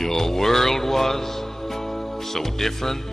Your world was so different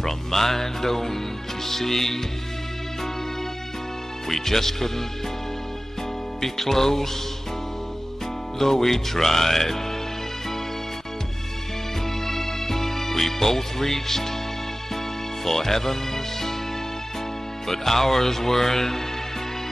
from mine, don't you see? We just couldn't be close, though we tried. We both reached for heavens, but ours weren't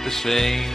the same.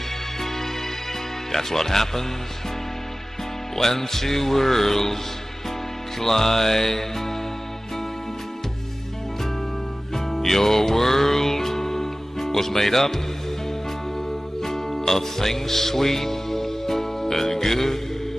That's what happens when two worlds collide. Your world was made up of things sweet and good.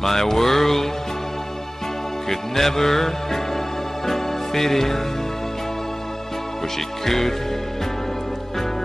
My world could never fit in. Wish it could.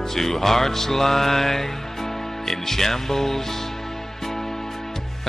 Two hearts lie in shambles,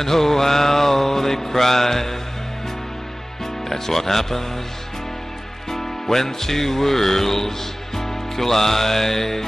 and oh how they cry. That's what happens when two worlds collide.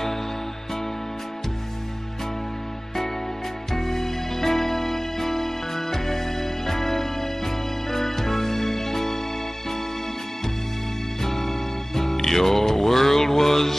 Your world was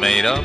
made up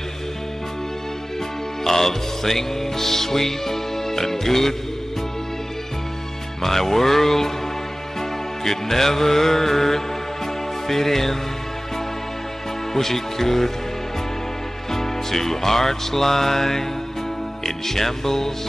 of things sweet and good. My world could never fit in. Wish it could. Two hearts lie in shambles,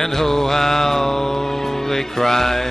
and oh how they cry.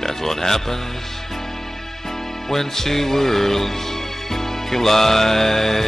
That's what happens when two worlds collide.